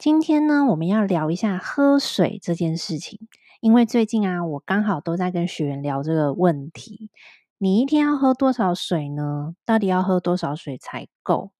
今天呢，我们要聊一下喝水这件事情，因为最近啊，我刚好都在跟学员聊这个问题。你一天要喝多少水呢？到底要喝多少水才够？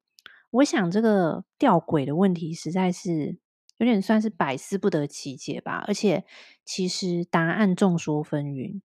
我想这个吊诡的问题实在是有点算是百思不得其解吧，而且其实答案众说纷纭。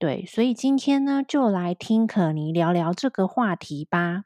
对，所以今天呢，就来听可妮聊聊这个话题吧。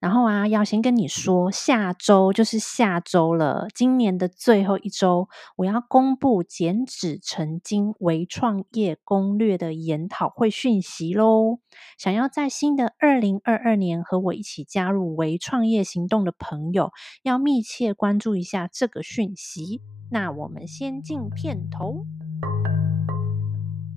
然后啊，要先跟你说，下周就是下周了，今年的最后一周，我要公布减脂成金微创业攻略的研讨会讯息喽。想要在新的二零二二年和我一起加入微创业行动的朋友，要密切关注一下这个讯息。那我们先进片头。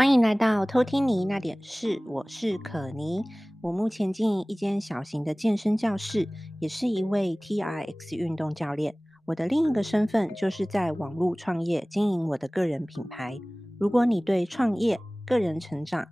欢迎来到偷听你那点事，我是可妮。我目前经营一间小型的健身教室，也是一位 TRX 运动教练。我的另一个身份就是在网络创业，经营我的个人品牌。如果你对创业、个人成长，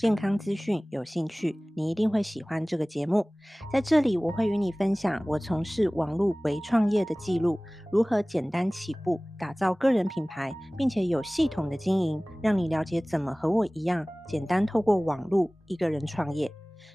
健康资讯有兴趣，你一定会喜欢这个节目。在这里，我会与你分享我从事网络微创业的记录，如何简单起步，打造个人品牌，并且有系统的经营，让你了解怎么和我一样，简单透过网络一个人创业。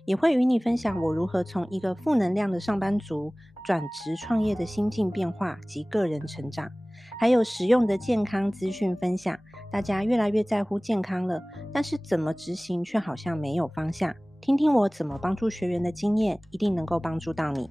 也会与你分享我如何从一个负能量的上班族转职创业的心境变化及个人成长，还有实用的健康资讯分享。大家越来越在乎健康了，但是怎么执行却好像没有方向。听听我怎么帮助学员的经验，一定能够帮助到你。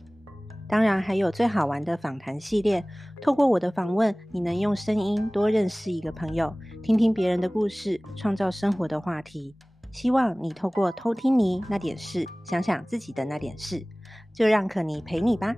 当然还有最好玩的访谈系列，透过我的访问，你能用声音多认识一个朋友，听听别人的故事，创造生活的话题。希望你透过偷听你那点事，想想自己的那点事，就让可妮陪你吧。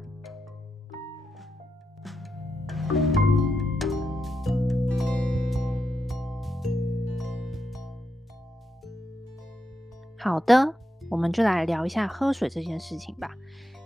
好的，我们就来聊一下喝水这件事情吧。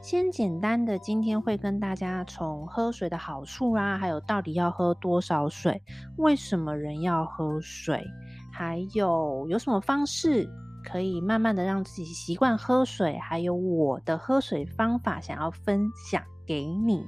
先简单的，今天会跟大家从喝水的好处啊，还有到底要喝多少水，为什么人要喝水，还有有什么方式可以慢慢的让自己习惯喝水，还有我的喝水方法想要分享给你。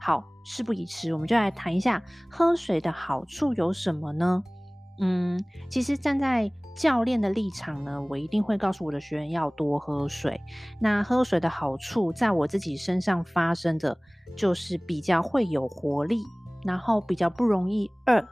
好，事不宜迟，我们就来谈一下喝水的好处有什么呢？嗯，其实站在教练的立场呢，我一定会告诉我的学员要多喝水。那喝水的好处，在我自己身上发生的，就是比较会有活力，然后比较不容易饿，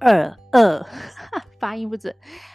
饿饿，发音不准。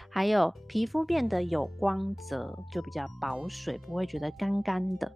还有皮肤变得有光泽，就比较保水，不会觉得干干的。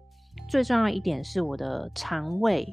最重要一点是我的肠胃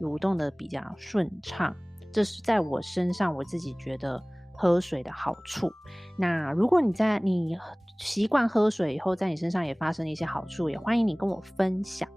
蠕动的比较顺畅，这是在我身上我自己觉得。喝水的好处。那如果你在你习惯喝水以后，在你身上也发生了一些好处，也欢迎你跟我分享。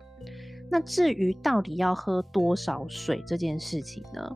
那至于到底要喝多少水这件事情呢？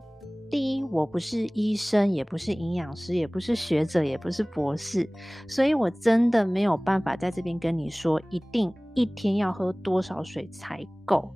第一，我不是医生，也不是营养师，也不是学者，也不是博士，所以我真的没有办法在这边跟你说一定一天要喝多少水才够。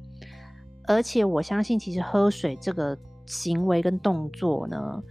而且我相信，其实喝水这个行为跟动作呢，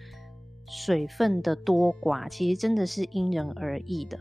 水分的多寡，其实真的是因人而异的。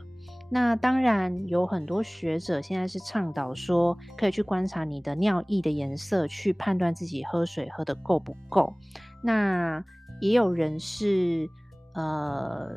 那当然有很多学者现在是倡导说，可以去观察你的尿液的颜色，去判断自己喝水喝得够不够。那也有人是呃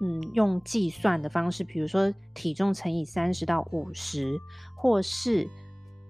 嗯用计算的方式，比如说体重乘以三十到五十，或是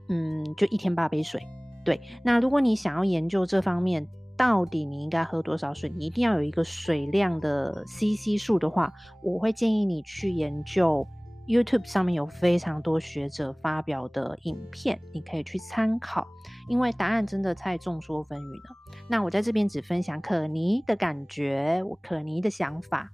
嗯就一天八杯水。对，那如果你想要研究这方面，到底你应该喝多少水？你一定要有一个水量的 CC 数的话，我会建议你去研究 YouTube 上面有非常多学者发表的影片，你可以去参考，因为答案真的太众说纷纭了。那我在这边只分享可妮的感觉，我可妮的想法。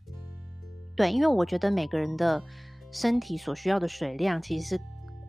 对，因为我觉得每个人的身体所需要的水量其实是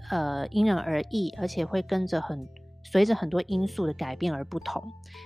呃因人而异，而且会跟着很。随着很多因素的改变而不同，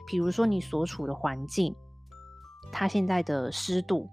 比如说你所处的环境，它现在的湿度，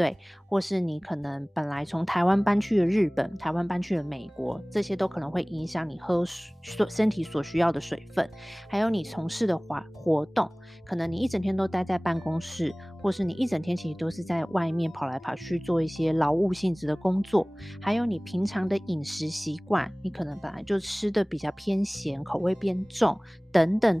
对，或是你可能本来从台湾搬去了日本，台湾搬去了美国，这些都可能会影响你喝水身体所需要的水分。还有你从事的活活动，可能你一整天都待在办公室，或是你一整天其实都是在外面跑来跑去做一些劳务性质的工作。还有你平常的饮食习惯，你可能本来就吃的比较偏咸，口味变重等等，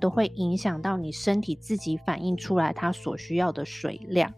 都会影响到你身体自己反映出来它所需要的水量。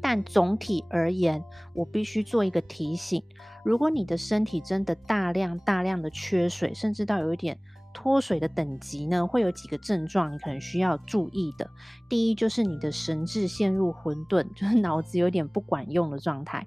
但总体而言，我必须做一个提醒：如果你的身体真的大量大量的缺水，甚至到有一点脱水的等级呢，会有几个症状，你可能需要注意的。第一，就是你的神志陷入混沌，就是脑子有点不管用的状态；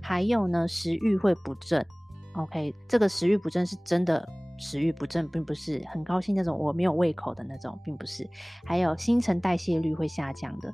还有呢，食欲会不振。OK，这个食欲不振是真的食欲不振，并不是很高兴那种我没有胃口的那种，并不是。还有新陈代谢率会下降的。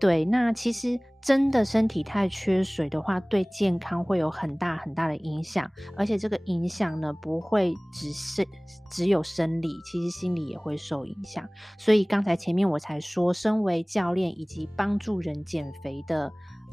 对，那其实真的身体太缺水的话，对健康会有很大很大的影响，而且这个影响呢，不会只是只有生理，其实心理也会受影响。所以刚才前面我才说，身为教练以及帮助人减肥的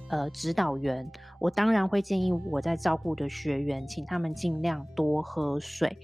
呃指导员，我当然会建议我在照顾的学员，请他们尽量多喝水，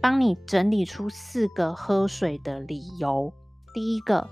帮你整理出四个喝水的理由。第一个。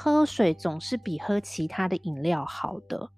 喝水总是比喝其他的饮料好的，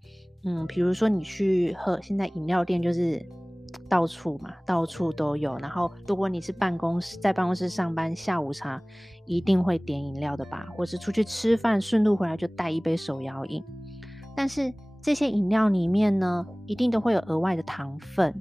嗯，比如说你去喝，现在饮料店就是 到处嘛，到处都有。然后如果你是办公室，在办公室上班，下午茶一定会点饮料的吧？或是出去吃饭，顺路回来就带一杯手摇饮。但是这些饮料里面呢，一定都会有额外的糖分。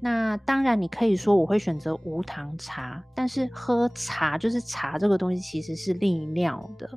那当然，你可以说我会选择无糖茶，但是喝茶就是茶这个东西其实是利尿的。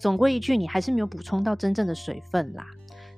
总归一句，你还是没有补充到真正的水分啦，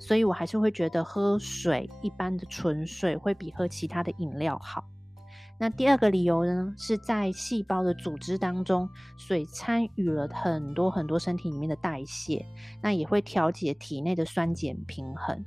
所以我还是会觉得喝水，一般的纯水会比喝其他的饮料好。那第二个理由呢，是在细胞的组织当中，水参与了很多很多身体里面的代谢，那也会调节体内的酸碱平衡。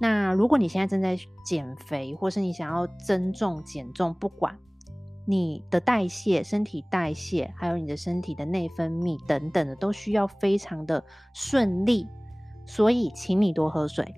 那如果你现在正在减肥，或是你想要增重减重，不管。你的代谢、身体代谢，还有你的身体的内分泌等等的，都需要非常的顺利，所以请你多喝水。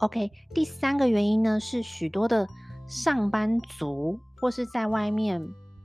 OK，第三个原因呢，是许多的上班族或是在外面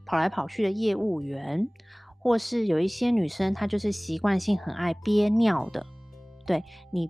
跑来跑去的业务员，或是有一些女生，她就是习惯性很爱憋尿的。对，你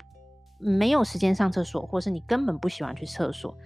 没有时间上厕所，或是你根本不喜欢去厕所。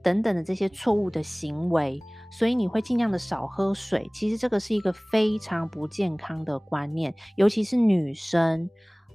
等等的这些错误的行为，所以你会尽量的少喝水。其实这个是一个非常不健康的观念，尤其是女生。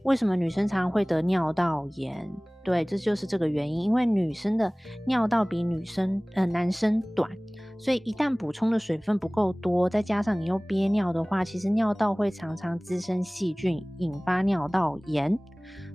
为什么女生常常会得尿道炎？对，这就是这个原因。因为女生的尿道比女生呃男生短，所以一旦补充的水分不够多，再加上你又憋尿的话，其实尿道会常常滋生细菌，引发尿道炎。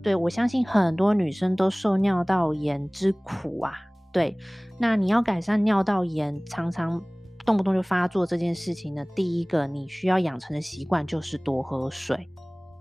对，我相信很多女生都受尿道炎之苦啊。对，那你要改善尿道炎常常动不动就发作这件事情呢，第一个你需要养成的习惯就是多喝水。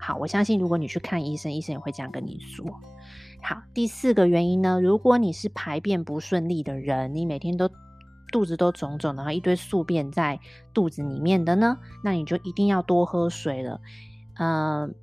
好，我相信如果你去看医生，医生也会这样跟你说。好，第四个原因呢，如果你是排便不顺利的人，你每天都肚子都肿肿，然后一堆宿便在肚子里面的呢，那你就一定要多喝水了。嗯、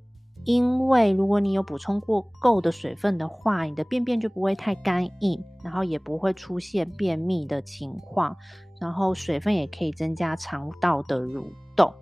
因为如果你有补充过够的水分的话，你的便便就不会太干硬，然后也不会出现便秘的情况，然后水分也可以增加肠道的蠕动。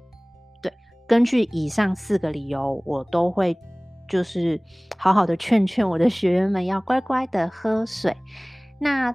对，根据以上四个理由，我都会就是好好的劝劝我的学员们要乖乖的喝水。那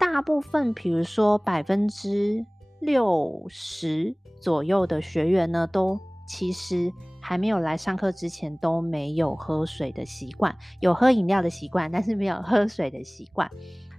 大部分，比如说百分之六十左右的学员呢，都其实。还没有来上课之前都没有喝水的习惯，有喝饮料的习惯，但是没有喝水的习惯。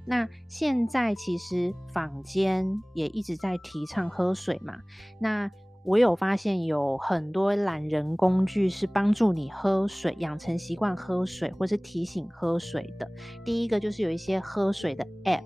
那现在其实坊间也一直在提倡喝水嘛。那我有发现有很多懒人工具是帮助你喝水，养成习惯喝水，或是提醒喝水的。第一个就是有一些喝水的 App、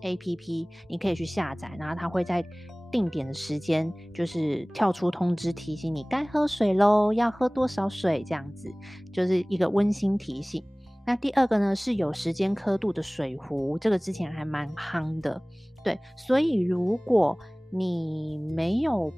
APP，你可以去下载，然后它会在。定点的时间就是跳出通知提醒你该喝水喽，要喝多少水这样子，就是一个温馨提醒。那第二个呢，是有时间刻度的水壶，这个之前还蛮夯的。对，所以如果你没有，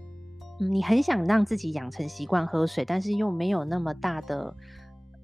你很想让自己养成习惯喝水，但是又没有那么大的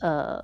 呃，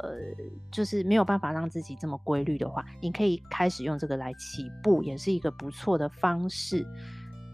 就是没有办法让自己这么规律的话，你可以开始用这个来起步，也是一个不错的方式。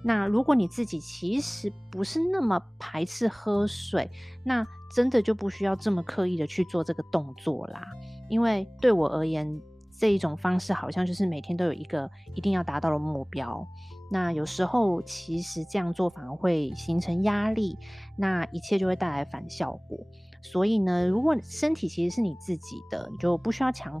那如果你自己其实不是那么排斥喝水，那真的就不需要这么刻意的去做这个动作啦。因为对我而言，这一种方式好像就是每天都有一个一定要达到的目标。那有时候其实这样做反而会形成压力，那一切就会带来反效果。所以呢，如果身体其实是你自己的，你就不需要强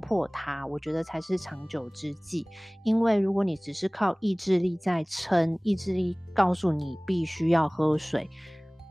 迫它，我觉得才是长久之计。因为如果你只是靠意志力在撑，意志力告诉你必须要喝水，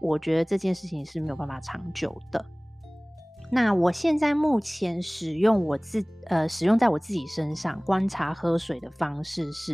我觉得这件事情是没有办法长久的。那我现在目前使用我自呃使用在我自己身上观察喝水的方式是：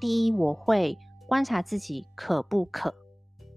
第一，我会观察自己渴不渴，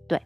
对。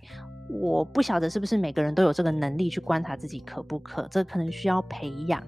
我不晓得是不是每个人都有这个能力去观察自己渴不渴，这可能需要培养。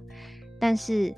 但是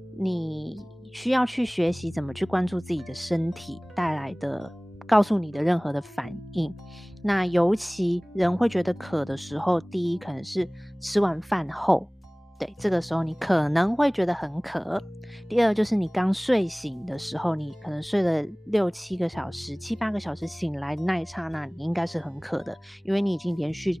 你需要去学习怎么去关注自己的身体带来的，告诉你的任何的反应。那尤其人会觉得渴的时候，第一可能是吃完饭后。对，这个时候你可能会觉得很渴。第二就是你刚睡醒的时候，你可能睡了六七个小时、七八个小时醒来那一刹那，你应该是很渴的，因为你已经连续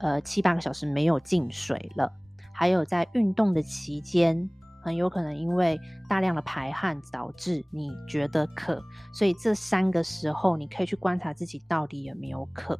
呃七八个小时没有进水了。还有在运动的期间，很有可能因为大量的排汗导致你觉得渴，所以这三个时候你可以去观察自己到底有没有渴。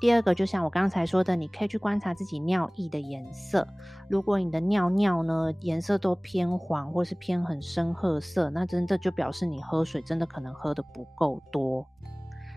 第二个，就像我刚才说的，你可以去观察自己尿液的颜色。如果你的尿尿呢，颜色都偏黄或是偏很深褐色，那真的就表示你喝水真的可能喝得不够多。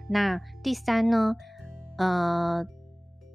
那第三呢，呃，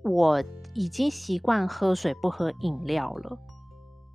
我已经习惯喝水不喝饮料了，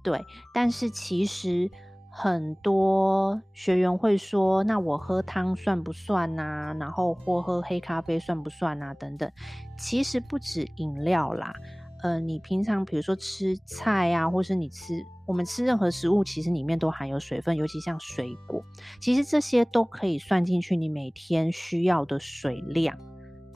对，但是其实。很多学员会说：“那我喝汤算不算啊？然后或喝黑咖啡算不算啊？等等。其实不止饮料啦，呃，你平常比如说吃菜啊，或是你吃我们吃任何食物，其实里面都含有水分，尤其像水果，其实这些都可以算进去你每天需要的水量。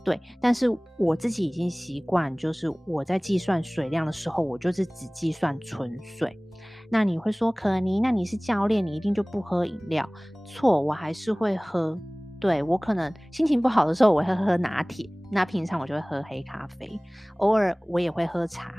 对，但是我自己已经习惯，就是我在计算水量的时候，我就是只计算纯水。”那你会说可妮，那你是教练，你一定就不喝饮料？错，我还是会喝。对，我可能心情不好的时候，我会喝拿铁。那平常我就会喝黑咖啡，偶尔我也会喝茶。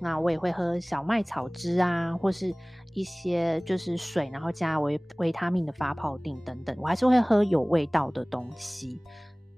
那我也会喝小麦草汁啊，或是一些就是水，然后加维维他命的发泡錠等等。我还是会喝有味道的东西。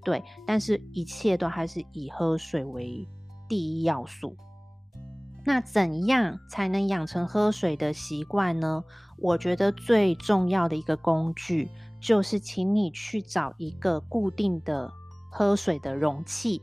对，但是一切都还是以喝水为第一要素。那怎样才能养成喝水的习惯呢？我觉得最重要的一个工具就是，请你去找一个固定的喝水的容器。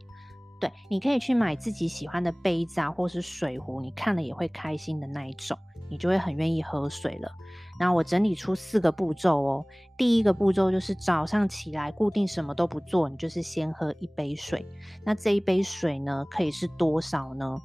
对，你可以去买自己喜欢的杯子啊，或是水壶，你看了也会开心的那一种，你就会很愿意喝水了。然后我整理出四个步骤哦。第一个步骤就是早上起来固定什么都不做，你就是先喝一杯水。那这一杯水呢，可以是多少呢？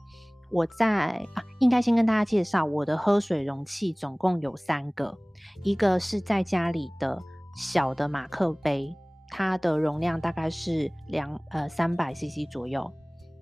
我在啊，应该先跟大家介绍我的喝水容器，总共有三个，一个是在家里的小的马克杯，它的容量大概是两呃三百 CC 左右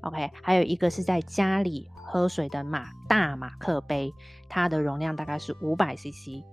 ，OK，还有一个是在家里喝水的马大马克杯，它的容量大概是五百 CC，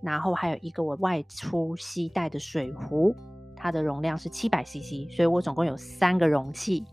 然后还有一个我外出携带的水壶，它的容量是七百 CC，所以我总共有三个容器。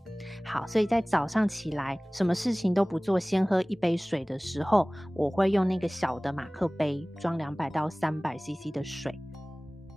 好，所以在早上起来，什么事情都不做，先喝一杯水的时候，我会用那个小的马克杯装两百到三百 CC 的水。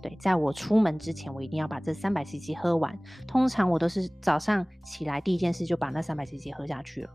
对，在我出门之前，我一定要把这三百 CC 喝完。通常我都是早上起来第一件事就把那三百 CC 喝下去了。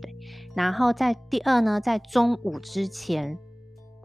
对，然后在第二呢，在中午之前，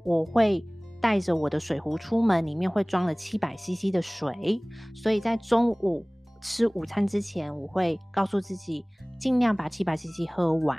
我会带着我的水壶出门，里面会装了七百 CC 的水，所以在中午。吃午餐之前，我会告诉自己尽量把七百 CC 喝完。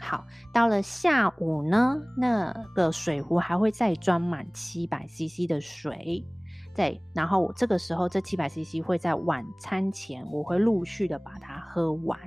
好，到了下午呢，那个水壶还会再装满七百 CC 的水。对，然后我这个时候这七百 CC 会在晚餐前，我会陆续的把它喝完。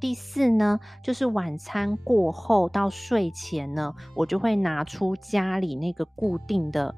第四呢，就是晚餐过后到睡前呢，我就会拿出家里那个固定的。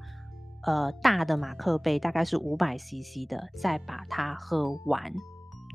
呃，大的马克杯大概是五百 CC 的，再把它喝完。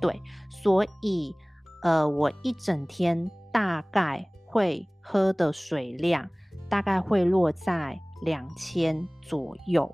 对，所以呃，我一整天大概会喝的水量大概会落在两千左右。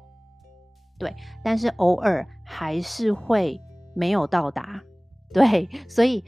对，但是偶尔还是会没有到达。对，所以。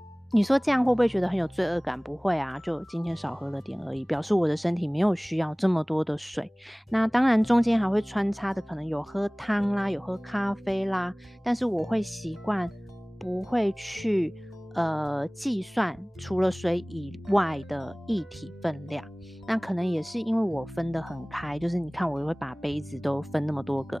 你说这样会不会觉得很有罪恶感？不会啊，就今天少喝了点而已，表示我的身体没有需要这么多的水。那当然中间还会穿插的，可能有喝汤啦，有喝咖啡啦，但是我会习惯不会去呃计算除了水以外的液体分量。那可能也是因为我分得很开，就是你看我会把杯子都分那么多个，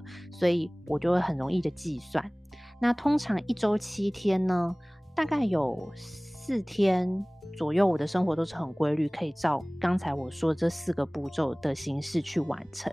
所以我就会很容易的计算。那通常一周七天呢，大概有四天左右，我的生活都是很规律，可以照刚才我说这四个步骤的形式去完成。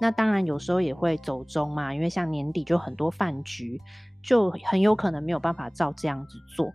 那当然有时候也会走中嘛，因为像年底就很多饭局，就很有可能没有办法照这样子做。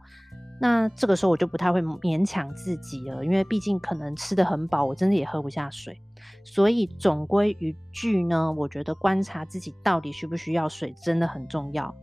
那这个时候我就不太会勉强自己了，因为毕竟可能吃得很饱，我真的也喝不下水。所以总归一句呢，我觉得观察自己到底需不需要水真的很重要。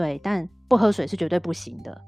对，但不喝水是绝对不行的。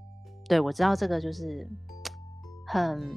对，我知道这个就是 很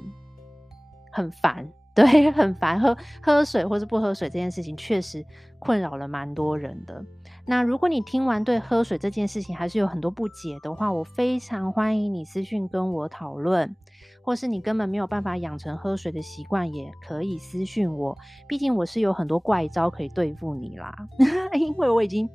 很烦，对，很烦。喝喝水或是不喝水这件事情，确实困扰了蛮多人的。那如果你听完对喝水这件事情还是有很多不解的话，我非常欢迎你私讯跟我讨论，或是你根本没有办法养成喝水的习惯，也可以私讯我。毕竟我是有很多怪招可以对付你啦，因为我已经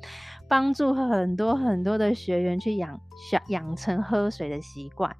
帮助很多很多的学员去养养养成喝水的习惯，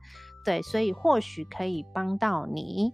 对，所以或许可以帮到你。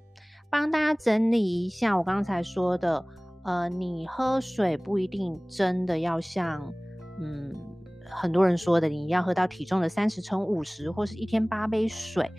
帮大家整理一下我刚才说的，呃，你喝水不一定真的要像。嗯，很多人说的，你要喝到体重的三十乘五十，或是一天八杯水，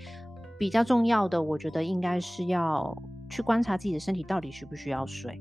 比较重要的，我觉得应该是要去观察自己的身体到底需不需要水。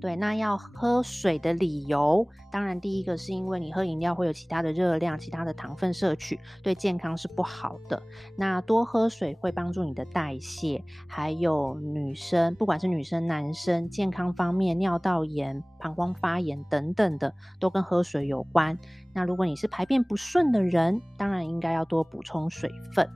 对，那要喝水的理由，当然第一个是因为你喝饮料会有其他的热量、其他的糖分摄取，对健康是不好的。那多喝水会帮助你的代谢，还有女生，不管是女生、男生，健康方面，尿道炎、膀胱发炎等等的，都跟喝水有关。那如果你是排便不顺的人，当然应该要多补充水分。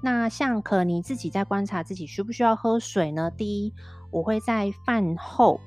那像可你自己在观察自己需不需要喝水呢？第一，我会在饭后。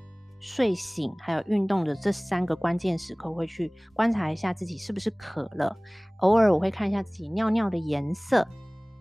睡醒还有运动的这三个关键时刻，会去观察一下自己是不是渴了。偶尔我会看一下自己尿尿的颜色。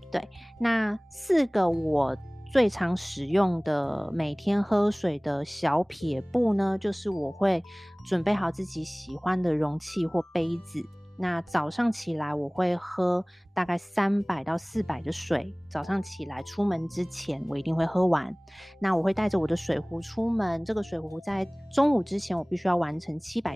对，那四个我最常使用的每天喝水的小撇步呢，就是我会准备好自己喜欢的容器或杯子。那早上起来我会喝大概三百到四百的水，早上起来出门之前我一定会喝完。那我会带着我的水壶出门，这个水壶在中午之前我必须要完成七百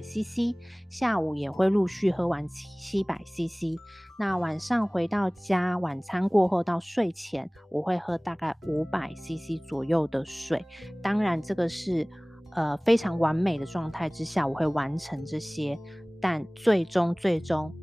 CC，下午也会陆续喝完七百 CC。那晚上回到家，晚餐过后到睡前我会喝大概五百 CC 左右的水。当然这个是呃非常完美的状态之下，我会完成这些。但最终，最终，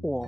我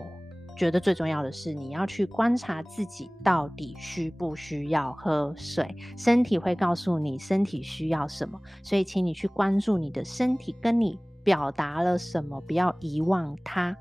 觉得最重要的是，你要去观察自己到底需不需要喝水，身体会告诉你身体需要什么，所以请你去关注你的身体跟你表达了什么，不要遗忘它。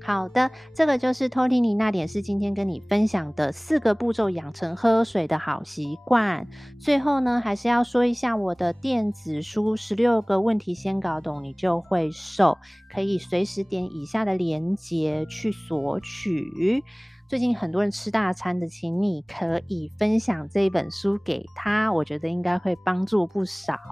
好的，这个就是偷听你那点是，今天跟你分享的四个步骤养成喝水的好习惯。最后呢，还是要说一下我的电子书《十六个问题先搞懂，你就会瘦》，可以随时点以下的链接去索取。最近很多人吃大餐的，请你可以分享这本书给他，我觉得应该会帮助不少。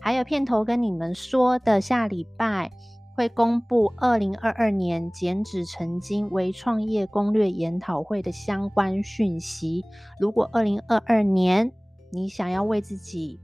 还有片头跟你们说的，下礼拜。会公布二零二二年减脂成金微创业攻略研讨会的相关讯息。如果二零二二年你想要为自己，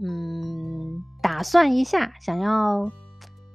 嗯，打算一下，想要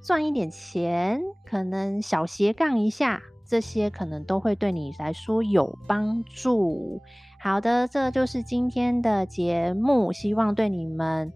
赚一点钱，可能小斜杠一下，这些可能都会对你来说有帮助。好的，这就是今天的节目，希望对你们。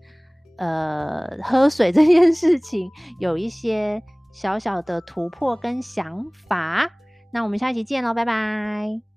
呃，喝水这件事情有一些小小的突破跟想法，那我们下一期见喽，拜拜。